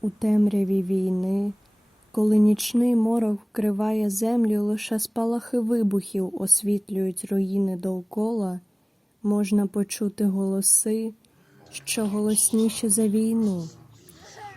У темряві війни, коли нічний морок вкриває землю, лише спалахи вибухів освітлюють руїни довкола, можна почути голоси, що голосніші за війну.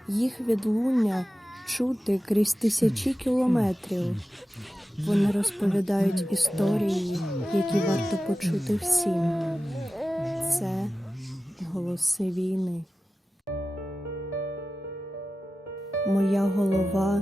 Їх відлуння чути крізь тисячі кілометрів. Вони розповідають історії, які варто почути всім. Це голоси війни. Моя голова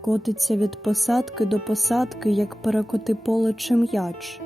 котиться від посадки до посадки, як перекоти поле чи м'яч.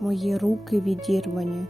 Мої руки відірвані,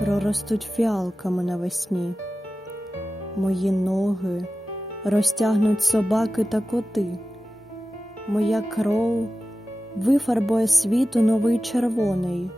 проростуть фіалками навесні. Мої ноги розтягнуть собаки та коти. Моя кров вифарбує світу новий червоний,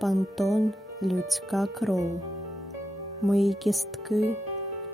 пантон людська кров. Мої кістки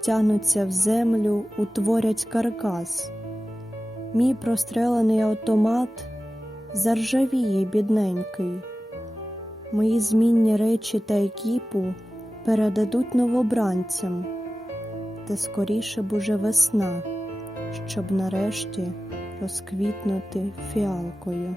тягнуться в землю, утворять каркас. Мій прострелений автомат заржавіє бідненький. Мої змінні речі та екіпу передадуть новобранцям, та скоріше б весна, щоб нарешті розквітнути фіалкою.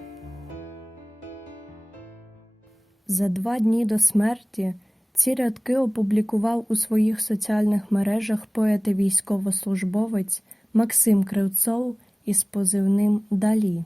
За два дні до смерті ці рядки опублікував у своїх соціальних мережах поет і військовослужбовець Максим Кривцов із позивним Далі.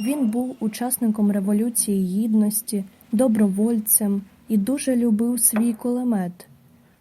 Він був учасником Революції Гідності, добровольцем і дуже любив свій кулемет.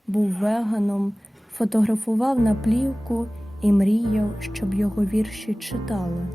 Був веганом, фотографував на плівку і мріяв, щоб його вірші читали.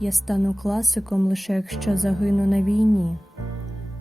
Я стану класиком лише якщо загину на війні.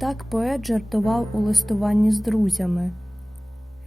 Так поет жартував у листуванні з друзями.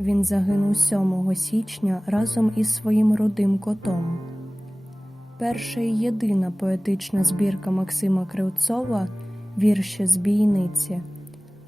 Він загинув 7 січня разом із своїм родим котом. Перша і єдина поетична збірка Максима Кривцова Вірші з бійниці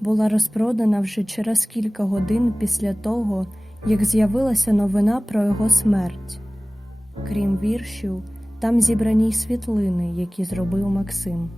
була розпродана вже через кілька годин після того, як з'явилася новина про його смерть. Крім віршів, там зібрані й світлини, які зробив Максим.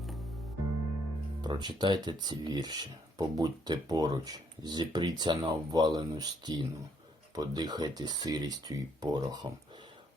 Прочитайте ці вірші, побудьте поруч, зіпріться на обвалену стіну, подихайте сирістю і порохом.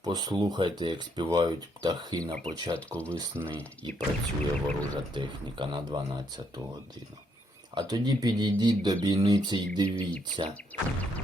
Послухайте, як співають птахи на початку весни і працює ворожа техніка на 12 годину. А тоді підійдіть до бійниці і дивіться,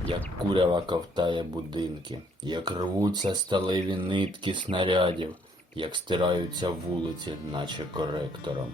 як курява ковтає будинки, як рвуться сталеві нитки снарядів, як стираються вулиці, наче коректором,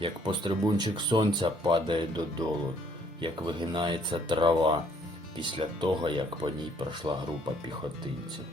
як пострибунчик сонця падає додолу, як вигинається трава після того, як по ній пройшла група піхотинців,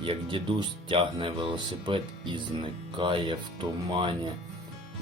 як дідусь тягне велосипед і зникає в тумані.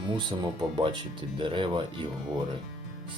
Мусимо побачити дерева і гори,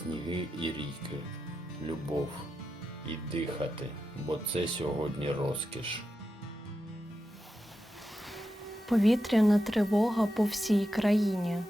сніги і ріки, любов і дихати, бо це сьогодні розкіш. Повітряна тривога по всій країні.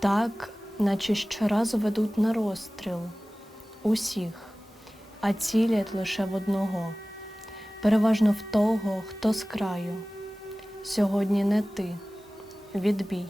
Так, наче щоразу ведуть на розстріл усіх, а цілять лише в одного, переважно в того, хто з краю. Сьогодні не ти. Відбій.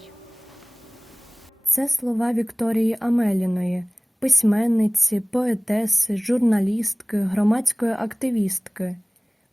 Це слова Вікторії Амеліної, письменниці, поетеси, журналістки, громадської активістки.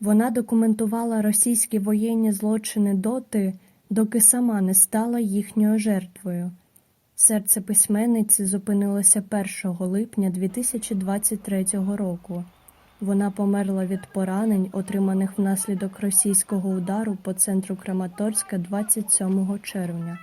Вона документувала російські воєнні злочини доти, доки сама не стала їхньою жертвою. Серце письменниці зупинилося 1 липня 2023 року. Вона померла від поранень, отриманих внаслідок російського удару по центру Краматорська 27 червня.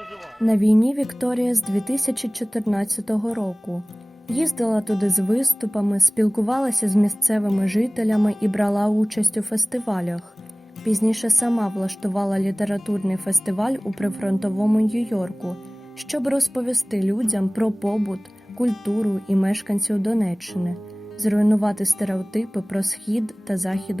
На війні Вікторія з 2014 року їздила туди з виступами, спілкувалася з місцевими жителями і брала участь у фестивалях. Пізніше сама влаштувала літературний фестиваль у прифронтовому Нью-Йорку, щоб розповісти людям про побут, культуру і мешканців Донеччини, зруйнувати стереотипи про схід та захід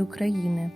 України.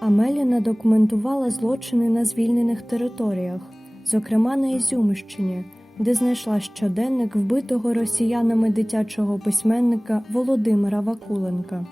Амеліна документувала злочини на звільнених територіях, зокрема на Ізюмщині, де знайшла щоденник вбитого росіянами дитячого письменника Володимира Вакуленка.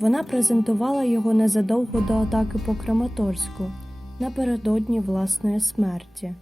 Вона презентувала його незадовго до атаки по Краматорську напередодні власної смерті.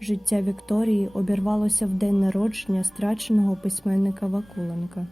Життя Вікторії обірвалося в день народження страченого письменника Вакуленка.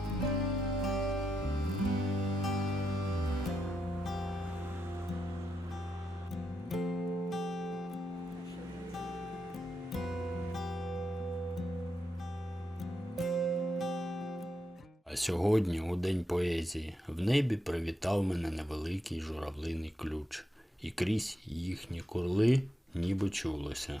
Сьогодні, у день поезії, в небі привітав мене невеликий журавлиний ключ, і крізь їхні курли ніби чулося.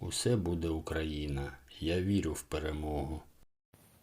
Усе буде Україна, я вірю в перемогу.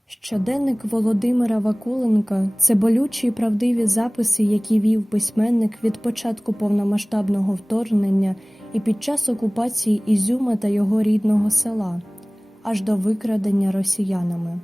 Щоденник Володимира Вакуленка це болючі і правдиві записи, які вів письменник від початку повномасштабного вторгнення і під час окупації Ізюма та його рідного села, аж до викрадення росіянами.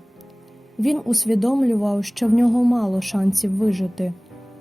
Він усвідомлював, що в нього мало шансів вижити,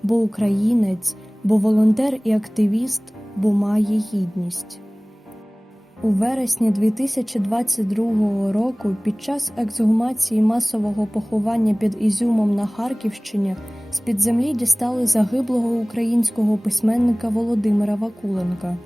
бо українець, бо волонтер і активіст, бо має гідність. У вересні 2022 року під час ексгумації масового поховання під Ізюмом на Харківщині з-під землі дістали загиблого українського письменника Володимира Вакуленка.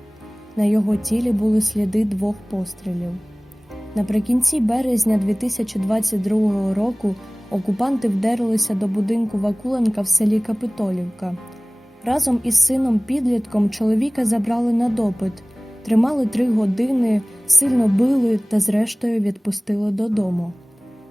На його тілі були сліди двох пострілів. Наприкінці березня 2022 року окупанти вдерлися до будинку Вакуленка в селі Капитолівка. Разом із сином підлітком чоловіка забрали на допит, тримали три години, сильно били та зрештою відпустили додому.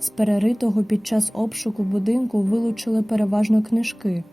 З переритого під час обшуку будинку вилучили переважно книжки,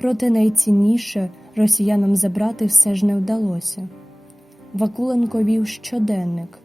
проте найцінніше росіянам забрати все ж не вдалося. Вакуленко вів щоденник.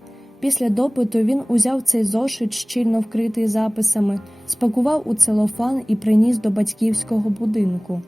Після допиту він узяв цей зошит, щільно вкритий записами, спакував у целофан і приніс до батьківського будинку.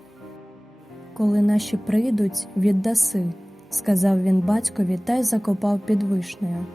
Коли наші прийдуть, віддаси, сказав він батькові та й закопав під вишнею.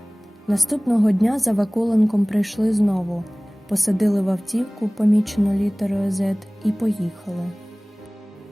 Наступного дня за Вакуленком прийшли знову, посадили в автівку, помічену літерою Z, і поїхали.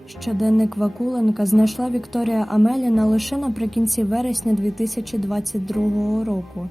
Щоденник Вакуленка знайшла Вікторія Амеліна лише наприкінці вересня 2022 року.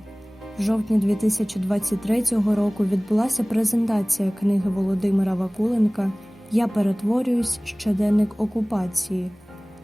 В жовтні 2023 року відбулася презентація книги Володимира Вакуленка Я перетворююсь щоденник окупації,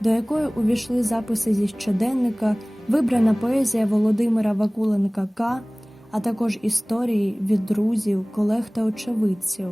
до якої увійшли записи зі щоденника, вибрана поезія Володимира Вакуленка К, а також історії від друзів, колег та очевидців,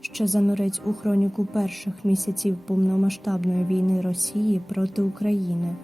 що занурять у хроніку перших місяців повномасштабної війни Росії проти України.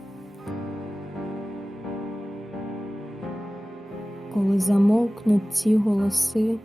Коли замовкнуть ці голоси,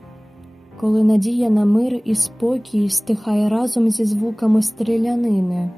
коли надія на мир і спокій стихає разом зі звуками стрілянини,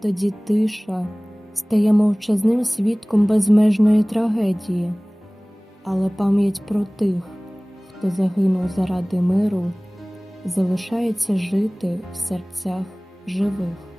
тоді тиша стає мовчазним свідком безмежної трагедії, але пам'ять про тих, хто загинув заради миру, залишається жити в серцях живих.